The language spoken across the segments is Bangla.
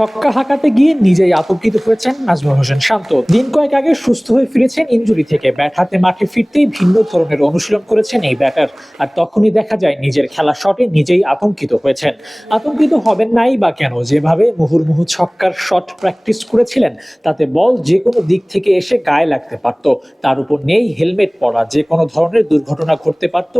ছক্কা হাঁকাতে গিয়ে নিজেই আতঙ্কিত হয়েছেন নাজমুল হোসেন শান্ত। দিন কয়েক আগে সুস্থ হয়ে ফিরেছেন ইনজুরি থেকে। ব্যাট হাতে মাঠে ফিরতেই ভিন্ন ধরনের অনুশীলন করেছেন এই ব্যাটার। আর তখনই দেখা যায় নিজের খেলা শটে নিজেই আতঙ্কিত হয়েছেন। আতঙ্কিত হবেন নাই বা কেন? যেভাবে মুহুর্মুহু ছক্কার শট প্র্যাকটিস করেছিলেন, তাতে বল যে কোনো দিক থেকে এসে গায়ে লাগতে পারত। তার উপর নেই হেলমেট পরা যে কোনো ধরনের দুর্ঘটনা ঘটতে পারত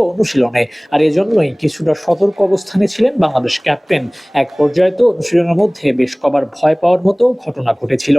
অনুশীলনে। আর এজন্যই কিছুটা সতর্ক অবস্থানে ছিলেন বাংলাদেশ ক্যাপ্টেন। এক পর্যায়ে তো অনুশীলনের মধ্যে বেশ কবার ভয় পাওয়ার মতো ঘটনা ঘটেছিল।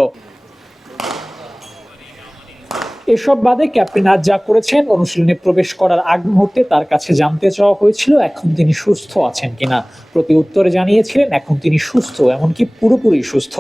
এসব বাদে ক্যাপ্টেন আজ যা করেছেন, অনুশীলনে প্রবেশ করার আগ মুহূর্তে তার কাছে জানতে চাওয়া হয়েছিল, এখন তিনি সুস্থ আছেন কিনা। প্রতি উত্তরে জানিয়েছিলেন, এখন তিনি সুস্থ, এমনকি পুরোপুরি সুস্থ।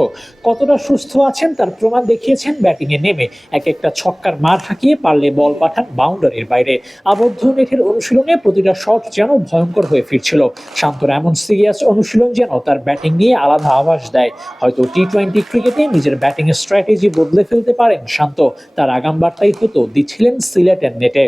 কতটা সুস্থ আছেন তার প্রমাণ দেখিয়েছেন ব্যাটিংয়ে নেমে। এক একটা ছক্কার মার হাঁকিয়ে পারলে বল পাঠান বাউন্ডারির বাইরে। আবদ্ধ নেটের অনুশীলনে প্রতিটা শট যেন ভয়ঙ্কর হয়ে ফিরছিল। শান্তর এমন সিরিয়াস অনুশীলন যেন তার ব্যাটিং নিয়ে আলাদা আভাস দেয়। হয়তো টি টোয়েন্টি ক্রিকেটে নিজের ব্যাটিং স্ট্র্যাটেজি বদলে ফেলতে পারেন শান্ত। তার আগাম বার্তাই হতো দিচ্ছিলেন সিলেটের নেটে।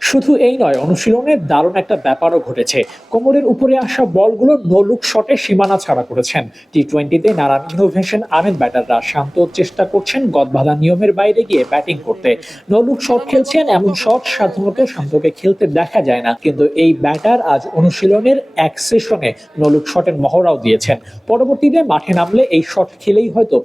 শুধু এই নয়, অনুশীলনে দারুণ একটা ব্যাপারও ঘটেছে। কোমরের উপরে আসা বলগুলো নো লুক শটে সীমানা ছাড়া করেছেন। টি টোয়েন্টিতে নানান ইনোভেশন আনেন ব্যাটাররা। শান্ত চেষ্টা করছেন গদবাধা নিয়মের বাইরে গিয়ে ব্যাটিং করতে। নো লুক শট খেলছেন এমন শট সাধারণত শান্তকে খেলতে দেখা যায় না। কিন্তু এই ব্যাটার আজ অনুশীলনের এক সেশনে নলুক শটের মহড়াও দিয়েছেন। পরবর্তীতে মাঠে নামলে এই শট খেলেই হয়তো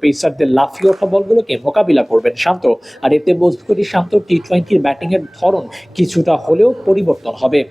পেসারদের লাফিয়ে ওঠা বলগুলোকে মোকাবিলা করবেন শান্ত। আর এতে বোধ করি শান্ত টি টোয়েন্টির ব্যাটিংয়ের ধরন কিছুটা হলেও পরিবর্তন হবে।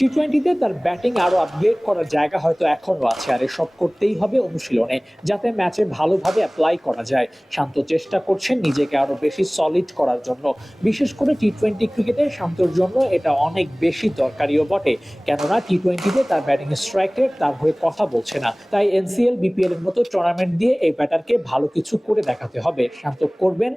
টি টোয়েন্টিতে তার ব্যাটিং আরও আপগ্রেড করার জায়গা হয়তো এখনও আছে, আর এসব করতেই হবে অনুশীলনে, যাতে ম্যাচে ভালোভাবে অ্যাপ্লাই করা যায়। শান্ত চেষ্টা করছেন, নিজেকে আরও বেশি সলিড করার জন্য। বিশেষ করে টি টোয়েন্টি ক্রিকেটে শান্তর জন্য এটা অনেক বেশি দরকারিও বটে। কেননা টি টোয়েন্টিতে তার ব্যাটিং স্ট্রাইক রেট তার হয়ে কথা বলছে না। তাই এনসিএল বিপিএল এর মতো টুর্নামেন্ট দিয়ে এই ব্যাটারকে ভালো কিছু করে দেখাতে হবে। শান্ত করবেন,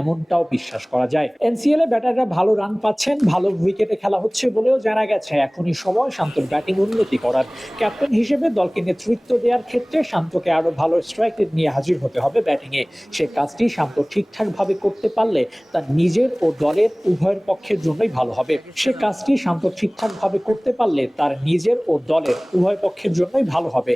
এমনটাও বিশ্বাস করা যায়। এনসিএল এ ব্যাটাররা ভালো রান পাচ্ছেন, ভালো উইকেটে খেলা হচ্ছে বলেও জানা গেছে। এখনই সময় শান্তর ব্যাটিং উন্নতি করার ক্যাপ্টেন হিসেবে দলকে নেতৃত্ব দেওয়ার ক্ষেত্রে শান্তকে আরও ভালো স্ট্রাইক নিয়ে হাজির হতে হবে ব্যাটিংয়ে সে কাজটি শান্ত ঠিকঠাক ভাবে করতে পারলে তার নিজের ও দলের উভয়ের পক্ষের জন্যই ভালো হবে। সে কাজটি শান্ত ঠিকঠাক ভাবে করতে পারলে তার নিজের ও দলের উভয় পক্ষের জন্যই ভালো হবে।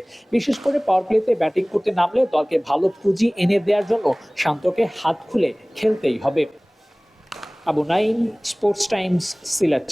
বিশেষ করে পাওয়ার প্লেতে ব্যাটিং করতে নামলে দলকে ভালো পুঁজি এনে দেওয়ার জন্য শান্তকে হাত খুলে খেলতেই হবে। Abu Naim sports times Sylhet.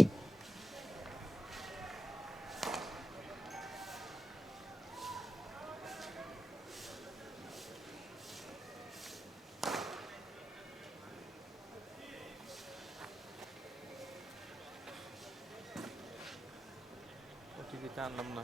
anlamına.